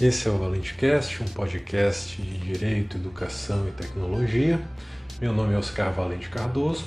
Esse é o ValenteCast, um podcast de Direito, Educação e Tecnologia. Meu nome é Oscar Valente Cardoso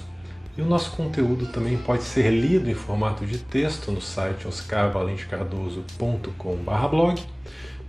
e o nosso conteúdo também pode ser lido em formato de texto no site oscarvalentecardoso.com.br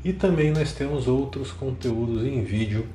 e também nós temos outros conteúdos em vídeo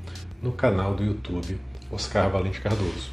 no canal do YouTube Oscar Valente Cardoso.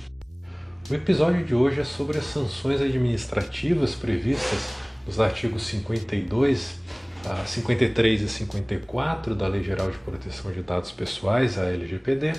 O episódio de hoje é sobre as sanções administrativas previstas nos artigos 52 a 53 e 54 da Lei Geral de Proteção de Dados Pessoais, a LGPD,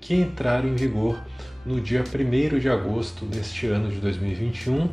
que entraram em vigor no dia 1 de agosto deste ano de 2021,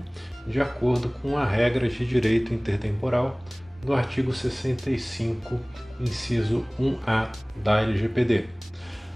de acordo com a regra de direito intertemporal do artigo 65, inciso 1A da LGPD.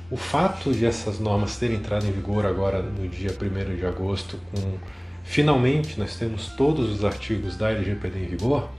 O fato de essas normas terem entrado em vigor agora no dia 1 de agosto, com finalmente nós temos todos os artigos da LGPD em vigor,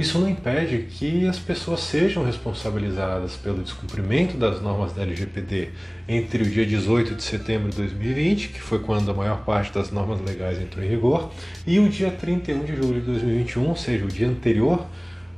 isso não impede que as pessoas sejam responsabilizadas pelo descumprimento das normas da LGPD entre o dia 18 de setembro de 2020, que foi quando a maior parte das normas legais entrou em vigor, e o dia 31 de julho de 2021, ou seja, o dia anterior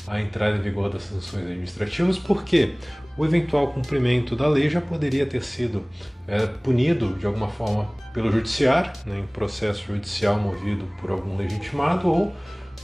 à entrada em vigor das sanções administrativas, porque o eventual cumprimento da lei já poderia ter sido é, punido de alguma forma pelo judiciário, né, em processo judicial movido por algum legitimado, ou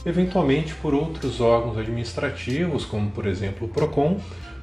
eventualmente por outros órgãos administrativos, como por exemplo o PROCON,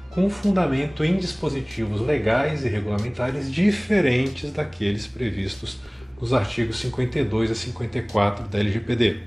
com fundamento em dispositivos legais e regulamentares diferentes daqueles previstos nos artigos 52 a 54 da LGPD.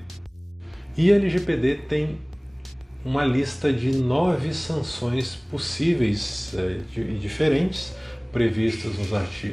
E a LGPD tem uma lista de nove sanções possíveis e eh, diferentes previstas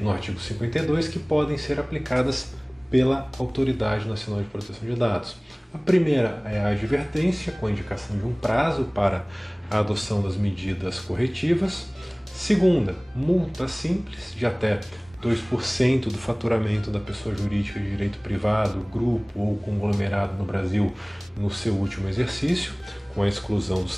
no artigo 52 que podem ser aplicadas pela Autoridade Nacional de Proteção de Dados. A primeira é a advertência, com indicação de um prazo para a adoção das medidas corretivas. Segunda, multa simples de até 2% do faturamento da pessoa jurídica de direito privado, grupo ou conglomerado no Brasil no seu último exercício, com a exclusão dos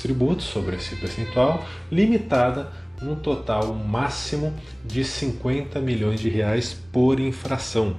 tributos sobre esse percentual, limitada no total máximo de 50 milhões de reais por infração.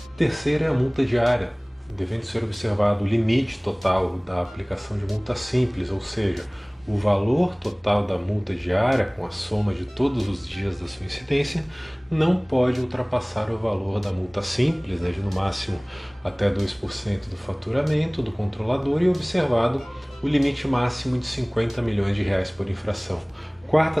Terceira é a multa diária, devendo ser observado o limite total da aplicação de multa simples, ou seja, o valor total da multa diária, com a soma de todos os dias da sua incidência, não pode ultrapassar o valor da multa simples, né, de no máximo até 2% do faturamento do controlador, e observado o limite máximo de 50 milhões de reais por infração. Quarta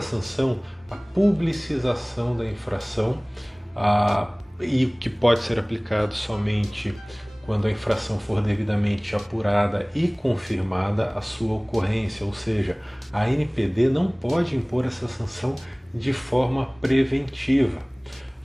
sanção, a publicização da infração. A e que pode ser aplicado somente quando a infração for devidamente apurada e confirmada a sua ocorrência, ou seja, a NPD não pode impor essa sanção de forma preventiva.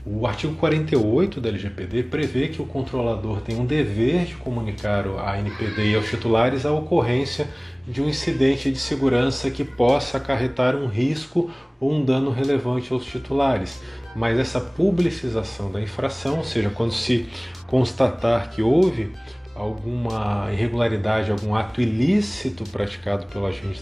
O artigo 48 da LGPD prevê que o controlador tem um dever de comunicar à NPD e aos titulares a ocorrência de um incidente de segurança que possa acarretar um risco ou um dano relevante aos titulares. Mas essa publicização da infração, ou seja, quando se constatar que houve alguma irregularidade, algum ato ilícito praticado pelo agente de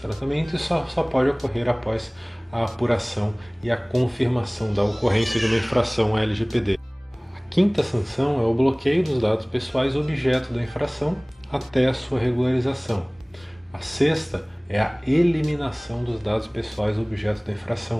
tratamento, isso só, só pode ocorrer após a apuração e a confirmação da ocorrência de uma infração à LGPD. A quinta sanção é o bloqueio dos dados pessoais objeto da infração até a sua regularização. A sexta é a eliminação dos dados pessoais objeto da infração.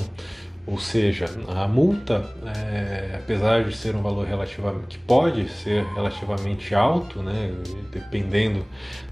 Ou seja, a multa, é, apesar de ser um valor relativamente que pode ser relativamente alto, né, dependendo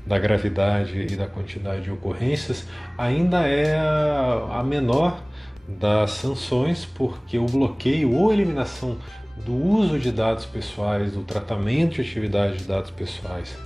da gravidade e da quantidade de ocorrências, ainda é a, menor das sanções, porque o bloqueio ou eliminação do uso de dados pessoais, do tratamento de atividade de dados pessoais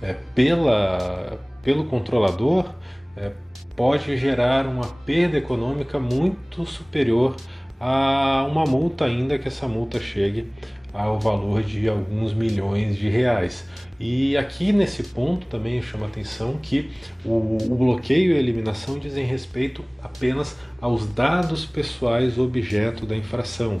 é, pela, pelo controlador é, pode gerar uma perda econômica muito superior a uma multa, ainda que essa multa chegue ao valor de alguns milhões de reais. E aqui nesse ponto também chama atenção que o, o, bloqueio e a eliminação dizem respeito apenas aos dados pessoais objeto da infração, ou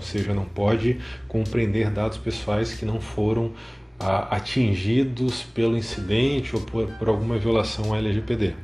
seja, não pode compreender dados pessoais que não foram a, atingidos pelo incidente ou por, por alguma violação à LGPD.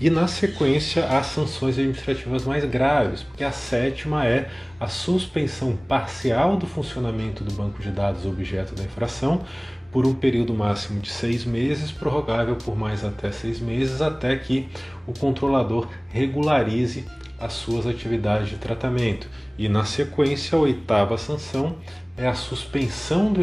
E na sequência, as sanções administrativas mais graves, porque a sétima é a suspensão parcial do funcionamento do banco de dados objeto da infração por um período máximo de seis meses, prorrogável por mais até seis meses, até que o controlador regularize as suas atividades de tratamento. E na sequência, a oitava sanção é a suspensão do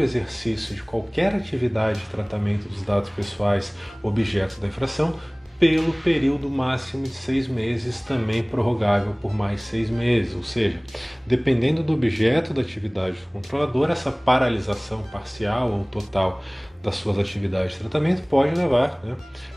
exercício de qualquer atividade de tratamento dos dados pessoais objetos da infração pelo período máximo de seis meses, também prorrogável por mais seis meses. Ou seja, dependendo do objeto da atividade do controlador, essa paralisação parcial ou total das suas atividades de tratamento pode levar né,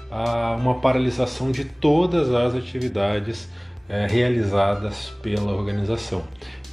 a uma paralisação de todas as atividades é, realizadas pela organização.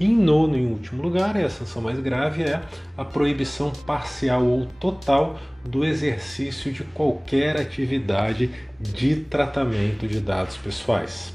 E em nono e último lugar, a sanção mais grave é a proibição parcial ou total do exercício de qualquer atividade de tratamento de dados pessoais.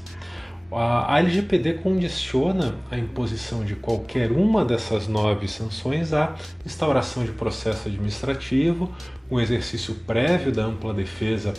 A LGPD condiciona a imposição de qualquer uma dessas nove sanções à instauração de processo administrativo, o um exercício prévio da ampla defesa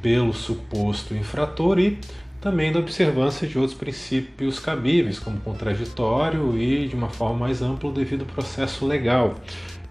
pelo suposto infrator e também da observância de outros princípios cabíveis, como contraditório e, de uma forma mais ampla, o devido processo legal.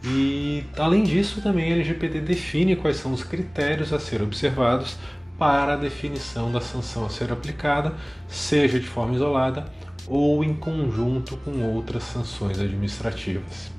E, além disso, também a LGPD define quais são os critérios a ser observados para a definição da sanção a ser aplicada, seja de forma isolada ou em conjunto com outras sanções administrativas.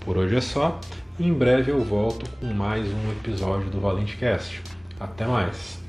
Por hoje é só, em breve eu volto com mais um episódio do Valente Cast. Até mais!